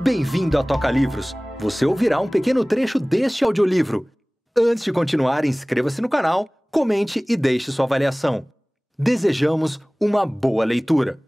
Bem-vindo a Toca Livros. Você ouvirá um pequeno trecho deste audiolivro. Antes de continuar, inscreva-se no canal, comente e deixe sua avaliação. Desejamos uma boa leitura.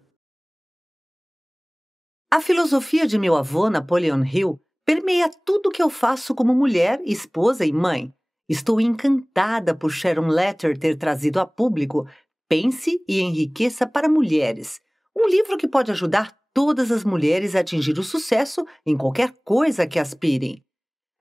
A filosofia de meu avô, Napoleon Hill, permeia tudo que eu faço como mulher, esposa e mãe. Estou encantada por Sharon Letter ter trazido a público Pense e Enriqueça para Mulheres, um livro que pode ajudar todas as mulheres a atingir o sucesso em qualquer coisa que aspirem.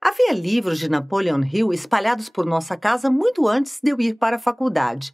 Havia livros de Napoleon Hill espalhados por nossa casa muito antes de eu ir para a faculdade.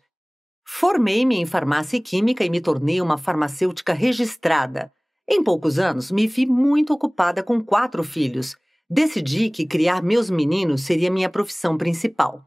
Formei-me em farmácia e química e me tornei uma farmacêutica registrada. Em poucos anos, me vi muito ocupada com quatro filhos. Decidi que criar meus meninos seria minha profissão principal.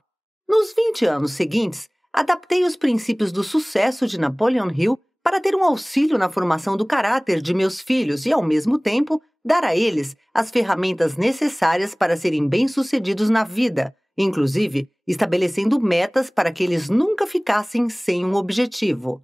Nos 20 anos seguintes, adaptei os princípios do sucesso de Napoleon Hill para ter um auxílio na formação do caráter de meus filhos e, ao mesmo tempo, dar a eles as ferramentas necessárias para serem bem-sucedidos na vida, inclusive estabelecendo metas para que eles nunca ficassem sem um objetivo.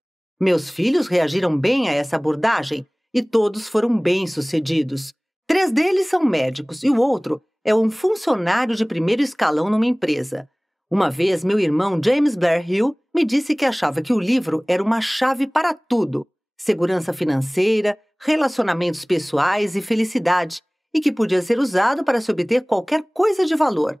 Meus filhos reagiram bem a essa abordagem e todos foram bem-sucedidos. Três deles são médicos e o outro é um funcionário de primeiro escalão numa empresa. Uma vez, meu irmão James Blair Hill me disse que achava que o livro era uma chave para tudo: segurança financeira, relacionamentos pessoais e felicidade, e que podia ser usado para se obter qualquer coisa de valor.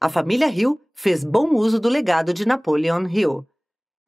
A família Hill fez bom uso do legado de Napoleon Hill.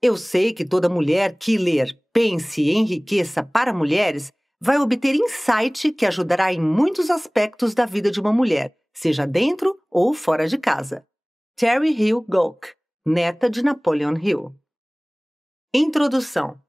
Eu sei que toda mulher que ler Pense e Enriqueça para Mulheres vai obter insight que ajudará em muitos aspectos da vida de uma mulher, seja dentro ou fora de casa. Terry Hill Gok, neta de Napoleon Hill. Introdução.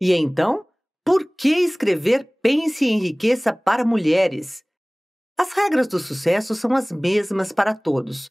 E então, por que escrever Pense e Enriqueça para mulheres? As regras do sucesso são as mesmas para todos.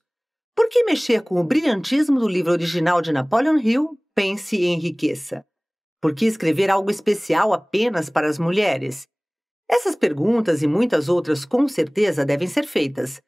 Por que mexer com o brilhantismo do livro original de Napoleon Hill, Pense e Enriqueça? Por que escrever algo especial apenas para as mulheres? Essas perguntas e muitas outras com certeza devem ser feitas,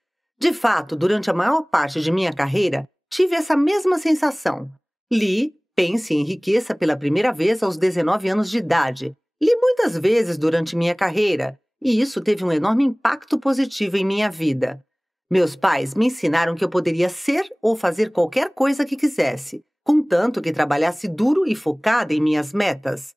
de fato, durante a maior parte de minha carreira, tive essa mesma sensação. Li Pense e Enriqueça pela primeira vez aos 19 anos de idade. Li muitas vezes durante minha carreira, e isso teve um enorme impacto positivo em minha vida. Meus pais me ensinaram que eu poderia ser ou fazer qualquer coisa que quisesse, contanto que trabalhasse duro e focada em minhas metas.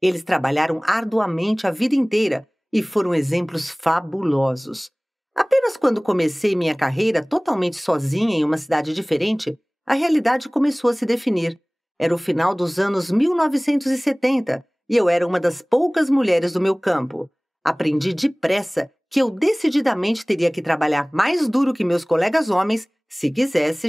Eles trabalharam arduamente a vida inteira e foram exemplos fabulosos. Apenas quando comecei minha carreira totalmente sozinha em uma cidade diferente, a realidade começou a se definir. Era o final dos anos 1970 e eu era uma das poucas mulheres do meu campo. Aprendi depressa que eu decididamente teria que trabalhar mais duro que meus colegas homens se quisesse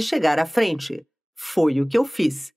chegar à frente. Foi o que eu fiz.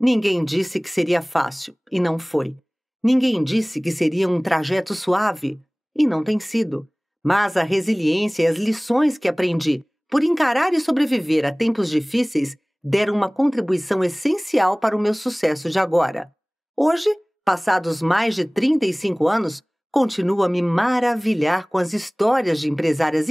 Ninguém disse que seria fácil, e não foi. Ninguém disse que seria um trajeto suave, e não tem sido. Mas a resiliência e as lições que aprendi por encarar e sobreviver a tempos difíceis deram uma contribuição essencial para o meu sucesso de agora. Hoje, passados mais de 35 anos, continuo a me maravilhar com as histórias de empresárias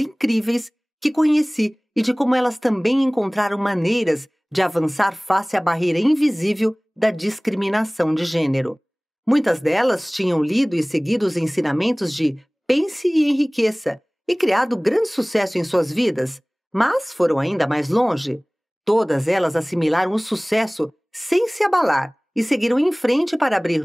incríveis que conheci e de como elas também encontraram maneiras de avançar face à barreira invisível da discriminação de gênero. Muitas delas tinham lido e seguido os ensinamentos de pense e enriqueça, e criado grande sucesso em suas vidas, mas foram ainda mais longe. Todas elas assimilaram o sucesso sem se abalar e seguiram em frente para abrir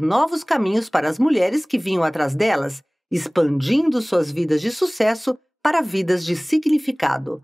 novos caminhos para as mulheres que vinham atrás delas, expandindo suas vidas de sucesso para vidas de significado.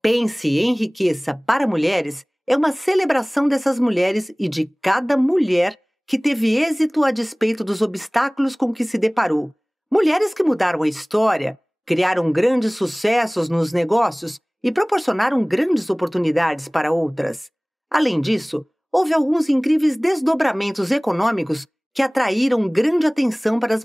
Pense e enriqueça para mulheres é uma celebração dessas mulheres e de cada mulher que teve êxito a despeito dos obstáculos com que se deparou Mulheres que mudaram a história, criaram grandes sucessos nos negócios e proporcionaram grandes oportunidades para outras. Além disso, houve alguns incríveis desdobramentos econômicos que atraíram grande atenção para as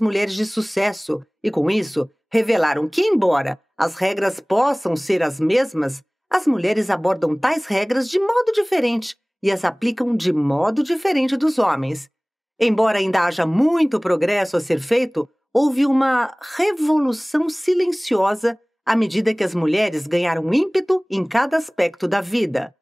mulheres de sucesso e, com isso, revelaram que, embora as regras possam ser as mesmas, as mulheres abordam tais regras de modo diferente e as aplicam de modo diferente dos homens. Embora ainda haja muito progresso a ser feito, houve uma revolução silenciosa à medida que as mulheres ganharam ímpeto em cada aspecto da vida.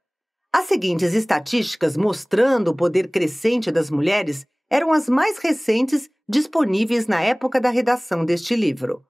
As seguintes estatísticas mostrando o poder crescente das mulheres eram as mais recentes disponíveis na época da redação deste livro.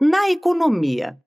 na economia.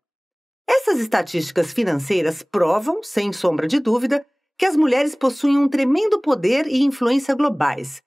Essas estatísticas financeiras provam, sem sombra de dúvida, que as mulheres possuem um tremendo poder e influência globais.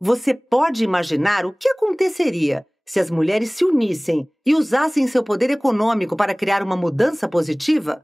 Você pode imaginar o que aconteceria se as mulheres se unissem e usassem seu poder econômico para criar uma mudança positiva?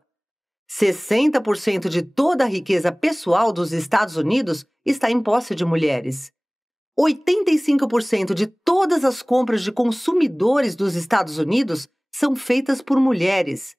60% de toda a riqueza pessoal dos Estados Unidos está em posse de mulheres. 85% de todas as compras de consumidores dos Estados Unidos são feitas por mulheres.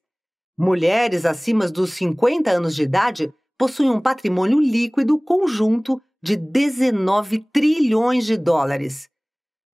Mulheres acima dos 50 anos de idade possuem um patrimônio líquido conjunto de 19 trilhões de dólares.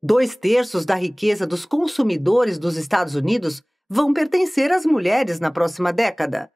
Dois terços da riqueza dos consumidores dos Estados Unidos vão pertencer às mulheres na próxima década.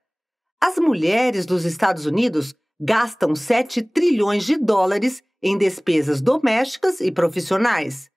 As mulheres dos Estados Unidos gastam 7 trilhões de dólares em despesas domésticas e profissionais.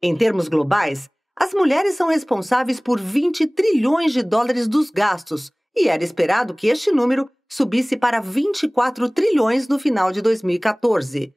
Em termos globais, as mulheres são responsáveis por 20 trilhões de dólares dos gastos, e era esperado que este número subisse para 24 trilhões no final de 2014.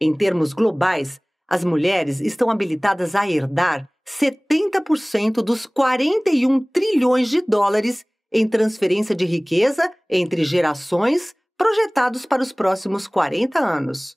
Em termos globais, as mulheres estão habilitadas a herdar 70% dos 41 trilhões de dólares em transferência de riqueza entre gerações projetados para os próximos 40 anos.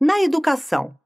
Na educação,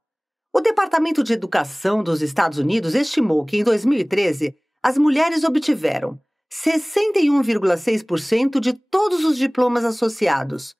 o Departamento de Educação dos Estados Unidos estimou que em 2013 as mulheres obtiveram 61,6% de todos os diplomas associados,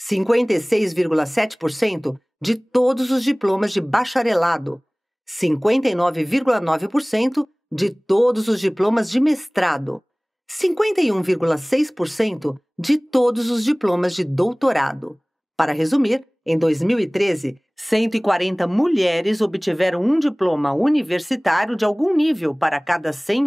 56,7% de todos os diplomas de bacharelado, 59,9% de todos os diplomas de mestrado, 51,6% de todos os diplomas de doutorado. Para resumir, em 2013, 140 mulheres obtiveram um diploma universitário de algum nível para cada 100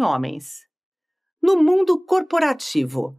homens. No mundo corporativo,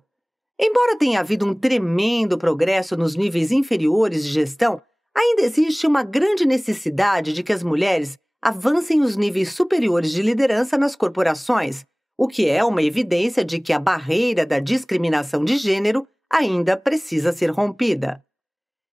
embora tenha havido um tremendo progresso nos níveis inferiores de gestão, ainda existe uma grande necessidade de que as mulheres avancem os níveis superiores de liderança nas corporações, o que é uma evidência de que a barreira da discriminação de gênero ainda precisa ser rompida.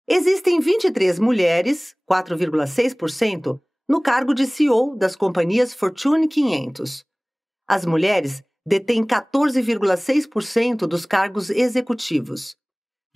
Existem 23 mulheres, 4,6%, no cargo de CEO das companhias Fortune 500. As mulheres detêm 14,6% dos cargos executivos.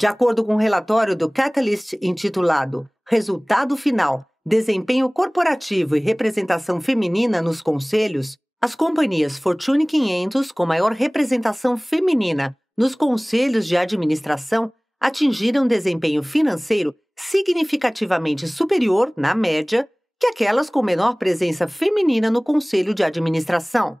De acordo com um relatório do Catalyst intitulado Resultado Final: Desempenho Corporativo e Representação Feminina nos Conselhos, as companhias Fortune 500 com maior representação feminina nos conselhos de administração atingiram desempenho financeiro significativamente superior, na média, que aquelas com menor presença feminina no conselho de administração.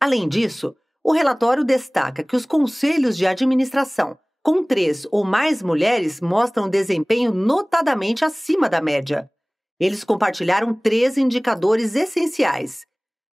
Além disso, o relatório destaca que os conselhos de administração com três ou mais mulheres mostram desempenho notadamente acima da média. Eles compartilharam três indicadores essenciais: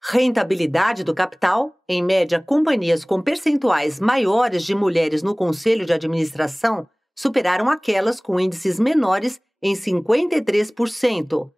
Rentabilidade do capital, em média, companhias com percentuais maiores de mulheres no conselho de administração superaram aquelas com índices menores em 53%.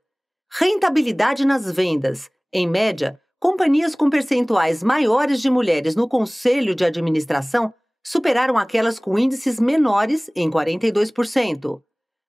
Rentabilidade nas vendas, em média, companhias com percentuais maiores de mulheres no conselho de administração superaram aquelas com índices menores em 42%.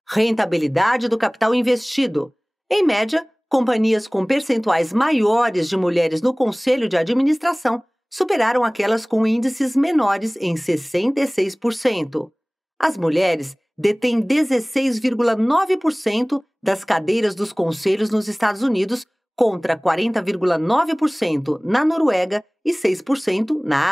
Rentabilidade do capital investido, em média, companhias com percentuais maiores de mulheres no conselho de administração superaram aquelas com índices menores em 66%. As mulheres detêm 16,9% das cadeiras dos conselhos nos Estados Unidos, contra 40,9% na Noruega e 6% na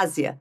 Ásia.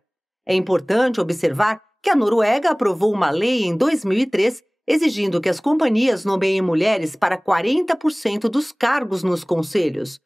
É importante observar que a Noruega aprovou uma lei em 2003 exigindo que as companhias nomeiem mulheres para 40% dos cargos nos conselhos.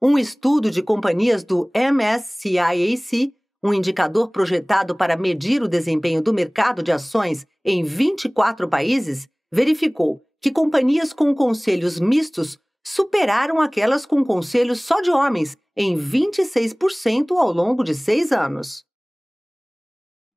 Um estudo de companhias do MSCIAC, um indicador projetado para medir o desempenho do mercado de ações em 24 países, verificou que companhias com conselhos mistos superaram aquelas com conselhos só de homens em 26% ao longo de seis anos.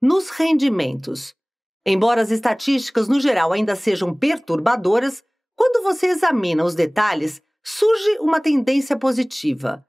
Nos rendimentos, Embora as estatísticas no geral ainda sejam perturbadoras, quando você examina os detalhes, surge uma tendência positiva.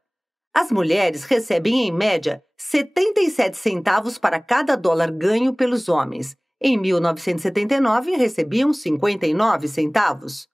As mulheres recebem, em média, 77 centavos para cada dólar ganho pelos homens. Em 1979, recebiam 59 centavos.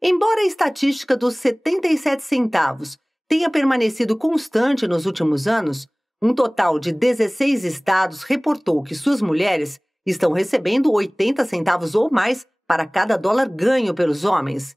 Embora a estatística dos 77 centavos tenha permanecido constante nos últimos anos, Um total de 16 estados reportou que suas mulheres estão recebendo 80 centavos ou mais para cada dólar ganho pelos homens.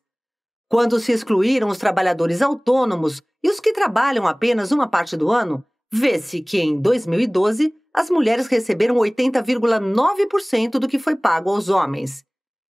Quando se excluíram os trabalhadores autônomos e os que trabalham apenas uma parte do ano, vê-se que em 2012 as mulheres receberam 80,9% do que foi pago aos homens.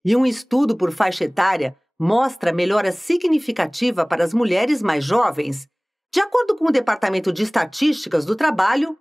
E um estudo por faixa etária mostra melhora significativa para as mulheres mais jovens. De acordo com o Departamento de Estatísticas do Trabalho,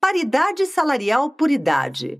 paridade salarial por idade.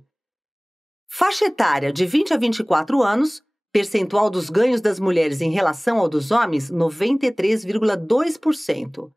Faixa etária de 20 a 24 anos, percentual dos ganhos das mulheres em relação ao dos homens, 93,2%.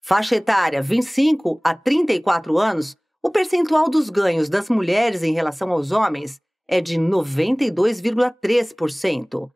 Faixa etária 25 a 34 anos, o percentual dos ganhos das mulheres em relação aos homens é de 92,3%.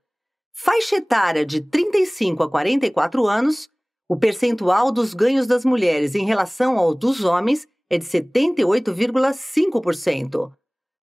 Faixa etária de 35 a 44 anos, o percentual dos ganhos das mulheres em relação ao dos homens é de 78,5%.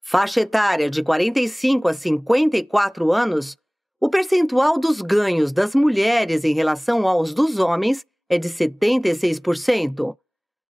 Faixa etária de 45 a 54 anos, o percentual dos ganhos das mulheres em relação aos dos homens é de 76%.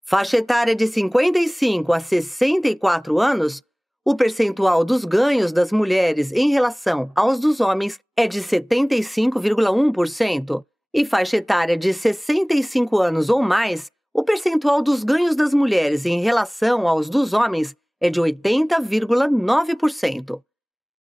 Faixa etária de 55 a 64 anos, o percentual dos ganhos das mulheres em relação aos dos homens é de 75,1%, e faixa etária de 65 anos ou mais, o percentual dos ganhos das mulheres em relação aos dos homens é de 80,9%.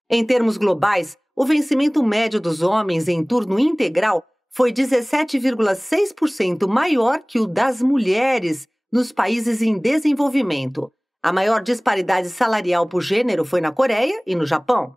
Em termos globais, o vencimento médio dos homens em turno integral foi 17,6% maior que o das mulheres nos países em desenvolvimento. A maior disparidade salarial por gênero foi na Coreia e no Japão.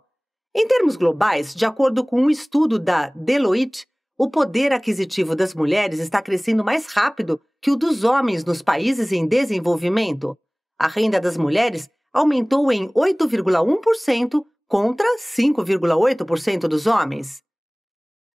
Em termos globais, de acordo com um estudo da Deloitte, o poder aquisitivo das mulheres está crescendo mais rápido que o dos homens nos países em desenvolvimento. A renda das mulheres aumentou em 8,1% contra 5,8% dos homens.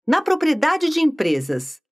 Na propriedade de empresas,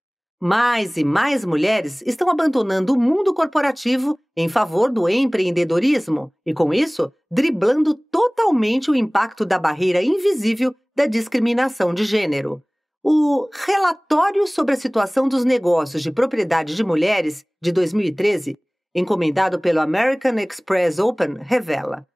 mais e mais mulheres estão abandonando o mundo corporativo em favor do empreendedorismo e, com isso, driblando totalmente o impacto da barreira invisível da discriminação de gênero. O Relatório sobre a Situação dos Negócios de Propriedade de Mulheres, de 2013, encomendado pelo American Express Open, revela: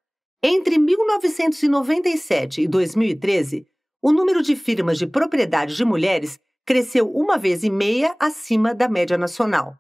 entre 1997 e 2013, o número de firmas de propriedade de mulheres cresceu uma vez e meia acima da média nacional.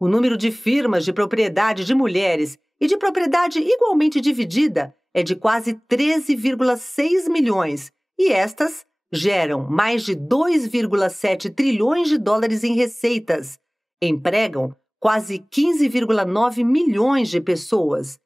O número de firmas de propriedade de mulheres e de propriedade igualmente dividida é de quase 13,6 milhões, e estas geram mais de 2,7 trilhões de dólares em receitas, empregam quase 15,9 milhões de pessoas,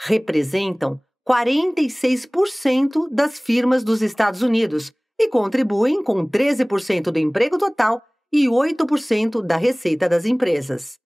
representam 46% das firmas dos Estados Unidos e contribuem com 13% do emprego total e 8% da receita das empresas.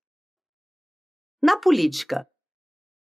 Na política.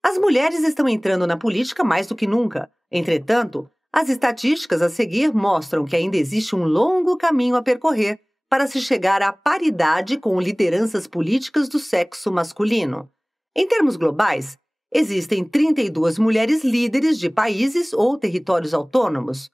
As mulheres estão entrando na política mais do que nunca. Entretanto, as estatísticas a seguir mostram que ainda existe um longo caminho a percorrer para se chegar à paridade com lideranças políticas do sexo masculino. Em termos globais, existem 32 mulheres líderes de países ou territórios autônomos,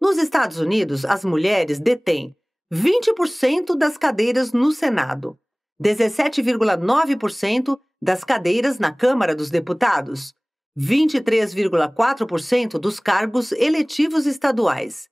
nos Estados Unidos, as mulheres detêm 20% das cadeiras no Senado, 17,9% das cadeiras na Câmara dos Deputados, 23,4% dos cargos eletivos estaduais.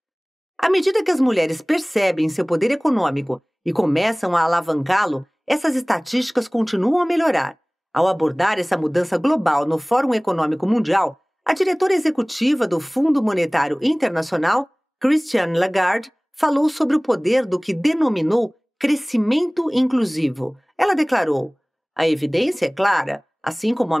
À medida que as mulheres percebem seu poder econômico e começam a alavancá-lo, essas estatísticas continuam a melhorar. Ao abordar essa mudança global no Fórum Econômico Mundial, a diretora executiva do Fundo Monetário Internacional, Christiane Lagarde, falou sobre o poder do que denominou crescimento inclusivo. Ela declarou: a evidência é clara, assim como a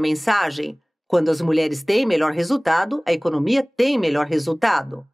mensagem. Quando as mulheres têm melhor resultado, a economia tem melhor resultado.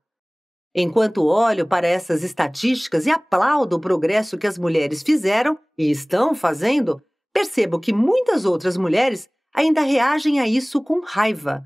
Enquanto olho para essas estatísticas e aplaudo o progresso que as mulheres fizeram e estão fazendo, percebo que muitas outras mulheres ainda reagem a isso com raiva.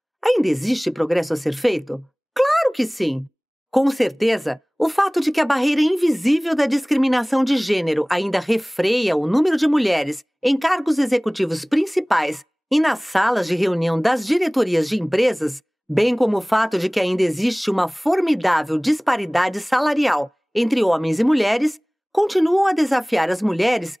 Ainda existe progresso a ser feito? Claro que sim! Com certeza, o fato de que a barreira invisível da discriminação de gênero ainda refreia o número de mulheres em cargos executivos principais e nas salas de reunião das diretorias de empresas, bem como o fato de que ainda existe uma formidável disparidade salarial entre homens e mulheres, continuam a desafiar as mulheres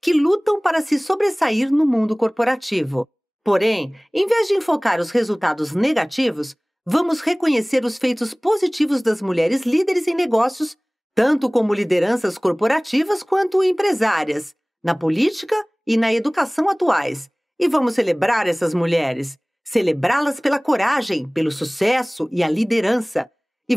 que lutam para se sobressair no mundo corporativo. Porém, em vez de enfocar os resultados negativos, vamos reconhecer os feitos positivos das mulheres líderes em negócios, tanto como lideranças corporativas quanto empresárias, na política e na educação atuais. E vamos celebrar essas mulheres, celebrá-las pela coragem, pelo sucesso e a liderança. E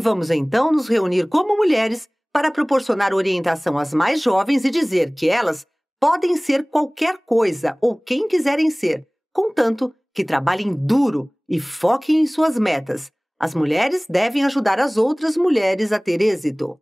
vamos então nos reunir como mulheres para proporcionar orientação às mais jovens e dizer que elas podem ser qualquer coisa ou quem quiserem ser, contanto que trabalhem duro e foquem em suas metas. As mulheres devem ajudar as outras mulheres a ter êxito.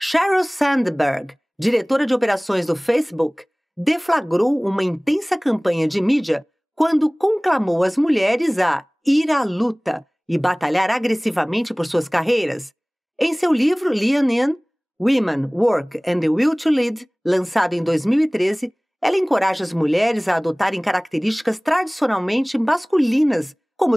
Sheryl Sandberg, diretora de operações do Facebook, deflagrou uma intensa campanha de mídia quando conclamou as mulheres a ir à luta e batalhar agressivamente por suas carreiras. Em seu livro Leonin, Women, Work and the Will to Lead, lançado em 2013, ela encoraja as mulheres a adotarem características tradicionalmente masculinas, como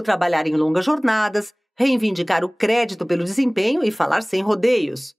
trabalhar em longas jornadas, reivindicar o crédito pelo desempenho e falar sem rodeios.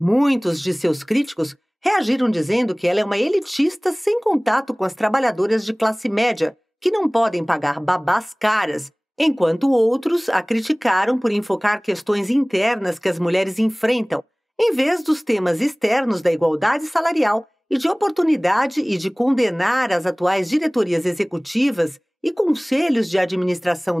Muitos de seus críticos reagiram dizendo que ela é uma elitista sem contato com as trabalhadoras de classe média, que não podem pagar babás caras, enquanto outros a criticaram por enfocar questões internas que as mulheres enfrentam, em vez dos temas externos da igualdade salarial e de oportunidade e de condenar as atuais diretorias executivas e conselhos de administração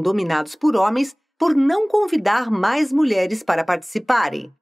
dominados por homens por não convidar mais mulheres para participarem.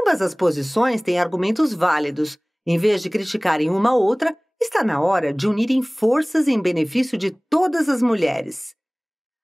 Ambas as posições têm argumentos válidos. Em vez de criticarem uma outra, está na hora de unirem forças em benefício de todas as mulheres.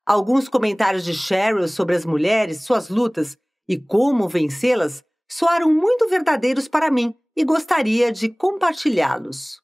Alguns comentários de Cheryl sobre as mulheres, suas lutas e como vencê-las soaram muito verdadeiros para mim e gostaria de compartilhá-los.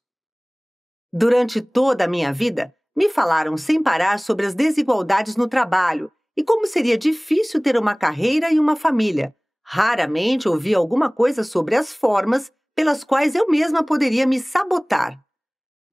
Durante toda a minha vida, me falaram sem parar sobre as desigualdades no trabalho e como seria difícil ter uma carreira e uma família. Raramente ouvi alguma coisa sobre as formas pelas quais eu mesma poderia me sabotar.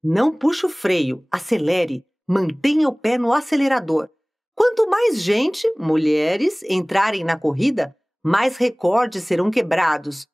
Não puxe o freio, acelere, mantenha o pé no acelerador. Quanto mais gente, mulheres, entrarem na corrida, mais recordes serão quebrados,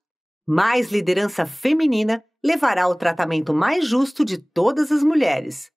mais liderança feminina levará ao tratamento mais justo de todas as mulheres.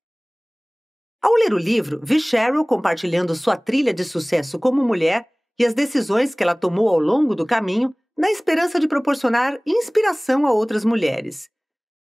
Ao ler o livro, vi Cheryl compartilhando sua trilha de sucesso como mulher e as decisões que ela tomou ao longo do caminho, na esperança de proporcionar inspiração a outras mulheres.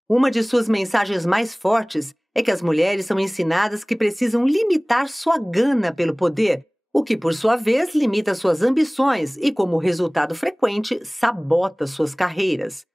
Uma de suas mensagens mais fortes é que as mulheres são ensinadas que precisam limitar sua gana pelo poder o que, por sua vez, limita suas ambições e, como resultado frequente, sabota suas carreiras.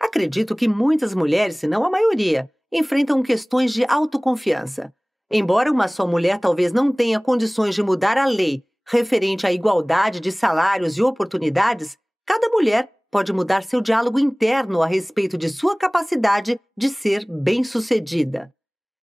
Acredito que muitas mulheres, se não a maioria, enfrentam questões de autoconfiança. Embora uma só mulher talvez não tenha condições de mudar a lei referente à igualdade de salários e oportunidades, cada mulher pode mudar seu diálogo interno a respeito de sua capacidade de ser bem-sucedida.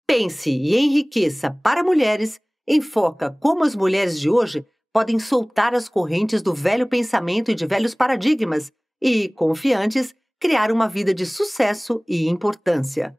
Pense e enriqueça para mulheres enfoca como as mulheres de hoje podem soltar as correntes do velho pensamento e de velhos paradigmas e, confiantes, criar uma vida de sucesso e importância.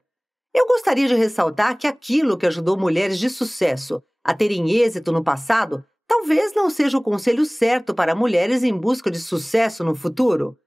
Eu gostaria de ressaltar que aquilo que ajudou mulheres de sucesso a terem êxito no passado talvez não seja o conselho certo para mulheres em busca de sucesso no futuro.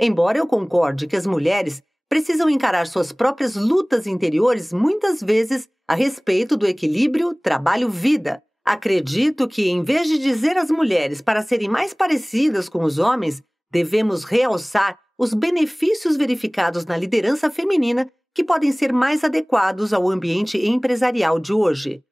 Embora eu concorde que as mulheres precisam encarar suas próprias lutas interiores muitas vezes a respeito do equilíbrio trabalho-vida. Acredito que, em vez de dizer às mulheres para serem mais parecidas com os homens, devemos realçar os benefícios verificados na liderança feminina que podem ser mais adequados ao ambiente empresarial de hoje.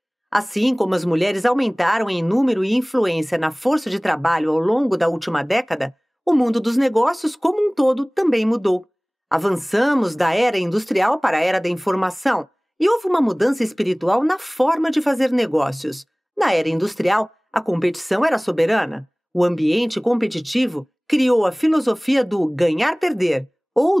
Assim como as mulheres aumentaram em número e influência na força de trabalho ao longo da última década, o mundo dos negócios como um todo também mudou. Avançamos da era industrial para a era da informação e houve uma mudança espiritual na forma de fazer negócios. Na era industrial, a competição era soberana. O ambiente competitivo criou a filosofia do ganhar-perder ou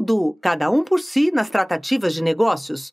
do cada um por si nas tratativas de negócios.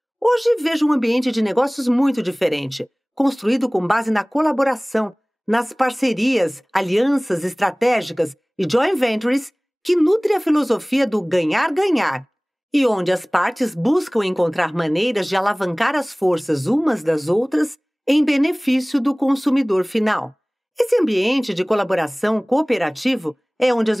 Hoje vejo um ambiente de negócios muito diferente, construído com base na colaboração, nas parcerias, alianças estratégicas e joint ventures que nutre a filosofia do ganhar-ganhar, e onde as partes buscam encontrar maneiras de alavancar as forças umas das outras em benefício do consumidor final. Esse ambiente de colaboração cooperativo é onde as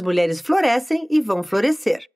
mulheres florescem e vão florescer.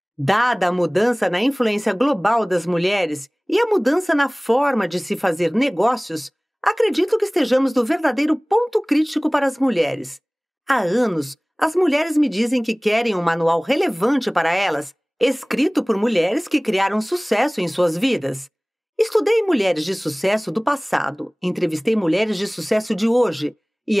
Dada a mudança na influência global das mulheres e a mudança na forma de se fazer negócios, acredito que estejamos no verdadeiro ponto crítico para as mulheres. Há anos, as mulheres me dizem que querem um manual relevante para elas, escrito por mulheres que criaram sucesso em suas vidas. Estudei mulheres de sucesso do passado, entrevistei mulheres de sucesso de hoje e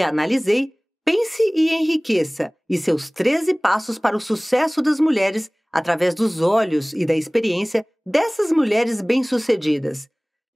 analisei Pense e Enriqueça e seus 13 passos para o sucesso das mulheres através dos olhos e da experiência dessas mulheres bem-sucedidas.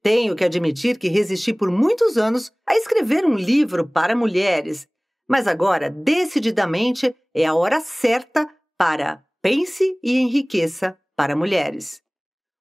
Tenho que admitir que resisti por muitos anos a escrever um livro para mulheres, mas agora, decididamente, é a hora certa para Pense e Enriqueça para Mulheres.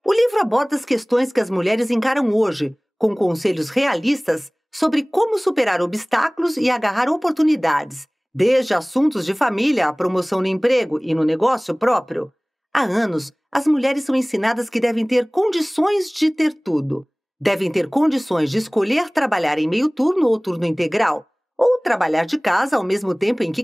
O livro aborda as questões que as mulheres encaram hoje, com conselhos realistas sobre como superar obstáculos e agarrar oportunidades, desde assuntos de família à promoção no emprego e no negócio próprio. Há anos, as mulheres são ensinadas que devem ter condições de ter tudo. Devem ter condições de escolher trabalhar em meio turno ou turno integral, ou trabalhar de casa ao mesmo tempo em que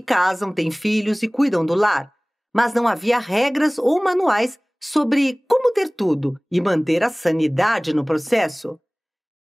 casam, têm filhos e cuidam do lar. Mas não havia regras ou manuais sobre como ter tudo e manter a sanidade no processo.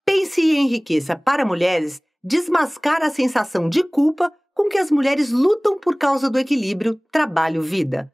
Pense e enriqueça para mulheres desmascara a sensação de culpa com que as mulheres lutam por causa do equilíbrio trabalho-vida.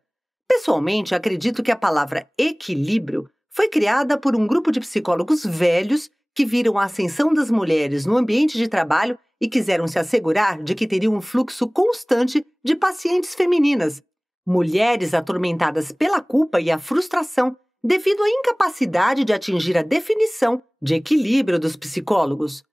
Pessoalmente, acredito que a palavra equilíbrio foi criada por um grupo de psicólogos velhos que viram a ascensão das mulheres no ambiente de trabalho e quiseram se assegurar de que teriam um fluxo constante de pacientes femininas, mulheres atormentadas pela culpa e a frustração devido à incapacidade de atingir a definição de equilíbrio dos psicólogos.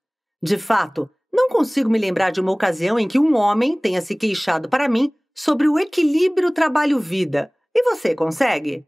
De fato, não consigo me lembrar de uma ocasião em que um homem tenha se queixado para mim sobre o equilíbrio trabalho-vida. E você consegue?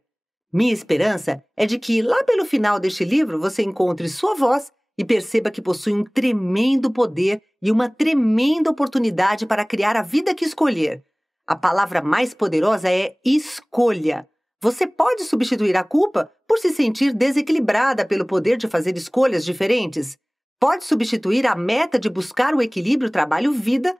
Minha esperança é de que, lá pelo final deste livro, você encontre sua voz e perceba que possui um tremendo poder e uma tremenda oportunidade para criar a vida que escolher. A palavra mais poderosa é escolha. Você pode substituir a culpa por se sentir desequilibrada pelo poder de fazer escolhas diferentes. Pode substituir a meta de buscar o equilíbrio trabalho-vida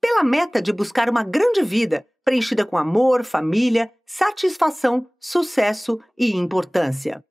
pela meta de buscar uma grande vida, preenchida com amor, família, satisfação, sucesso e importância.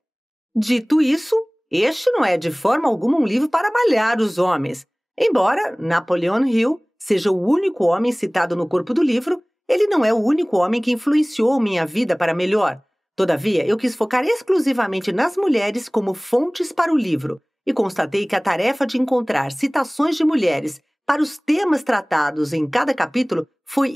Dito isso, este não é de forma alguma um livro para malhar os homens. Embora Napoleon Hill seja o único homem citado no corpo do livro, ele não é o único homem que influenciou minha vida para melhor. Todavia, eu quis focar exclusivamente nas mulheres como fontes para o livro e constatei que a tarefa de encontrar citações de mulheres para os temas tratados em cada capítulo foi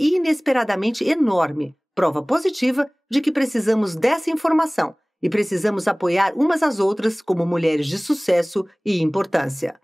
inesperadamente enorme, prova positiva de que precisamos dessa informação e precisamos apoiar umas às outras como mulheres de sucesso e importância.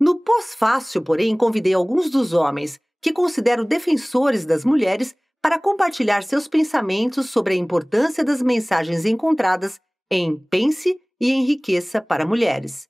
No pós-fácil, porém, convidei alguns dos homens que considero defensores das mulheres para compartilhar seus pensamentos sobre a importância das mensagens encontradas em Pense e Enriqueça para Mulheres.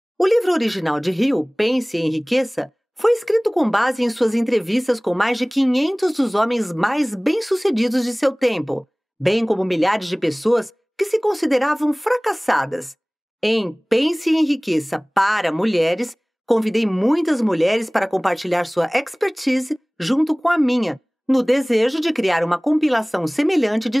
O livro original de Rio, Pense e Enriqueça, foi escrito com base em suas entrevistas com mais de 500 dos homens mais bem-sucedidos de seu tempo, bem como milhares de pessoas que se consideravam fracassadas. Em Pense e Enriqueça para Mulheres, convidei muitas mulheres para compartilhar sua expertise junto com a minha no desejo de criar uma compilação semelhante de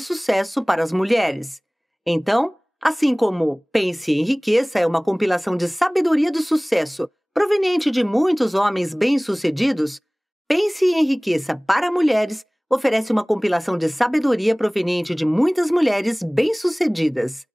sucesso para as mulheres. Então, assim como Pense e Enriqueça é uma compilação de sabedoria do sucesso proveniente de muitos homens bem-sucedidos, Pense e Enriqueça para Mulheres oferece uma compilação de sabedoria proveniente de muitas mulheres bem-sucedidas.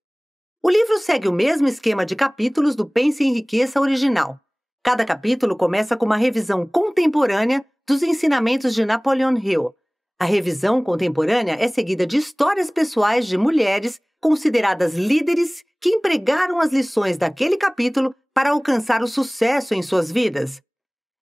O livro segue o mesmo esquema de capítulos do Pense e Enriqueça original. Cada capítulo começa com uma revisão contemporânea dos ensinamentos de Napoleon Hill. A revisão contemporânea é seguida de histórias pessoais de mulheres consideradas líderes que empregaram as lições daquele capítulo para alcançar o sucesso em suas vidas.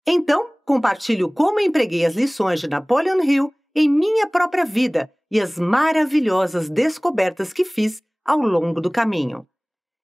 Então, compartilho como empreguei as lições de Napoleon Hill em minha própria vida e as maravilhosas descobertas que fiz ao longo do caminho.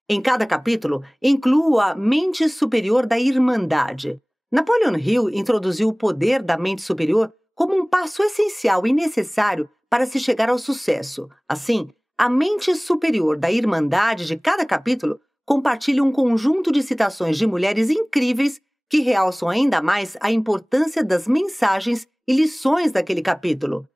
Em cada capítulo, incluo a mente superior da Irmandade, Napoleon Hill introduziu o poder da mente superior como um passo essencial e necessário para se chegar ao sucesso. Assim, a mente superior da Irmandade de cada capítulo compartilha um conjunto de citações de mulheres incríveis que realçam ainda mais a importância das mensagens e lições daquele capítulo.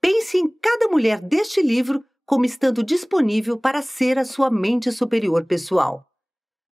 Pense em cada mulher deste livro como estando disponível para ser a sua mente superior pessoal.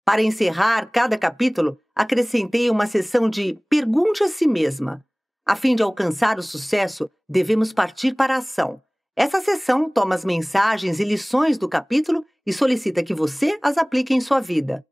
Para encerrar cada capítulo, acrescentei uma sessão de Pergunte a si mesma. A fim de alcançar o sucesso, devemos partir para a ação. Essa sessão toma as mensagens e lições do capítulo e solicita que você as aplique em sua vida.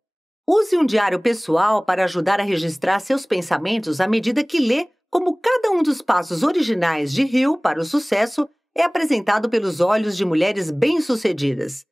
Use um diário pessoal para ajudar a registrar seus pensamentos à medida que lê como cada um dos passos originais de Hill para o sucesso é apresentado pelos olhos de mulheres bem-sucedidas.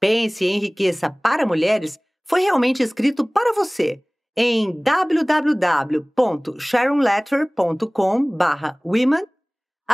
Pense e Enriqueça para Mulheres foi realmente escrito para você em www.sharonletter.com/women.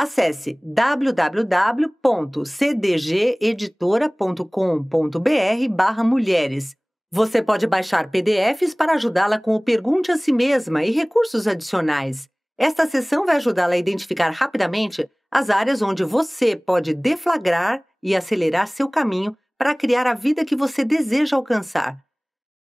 Acesse www.cdgeditora.com.br/mulheres. Você pode baixar PDFs para ajudá-la com o Pergunte a si mesma e recursos adicionais. Esta sessão vai ajudá-la a identificar rapidamente as áreas onde você pode deflagrar e acelerar seu caminho para criar a vida que você deseja alcançar.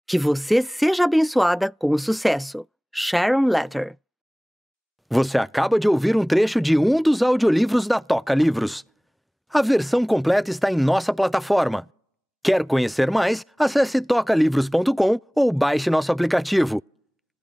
Que você seja abençoada com sucesso. Sharon Letter. Você acaba de ouvir um trecho de um dos audiolivros da Toca Livros. A versão completa está em nossa plataforma. Quer conhecer mais? Acesse tocalivros.com ou baixe nosso aplicativo.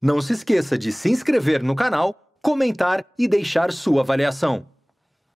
Não se esqueça de se inscrever no canal comentar e deixar sua avaliação.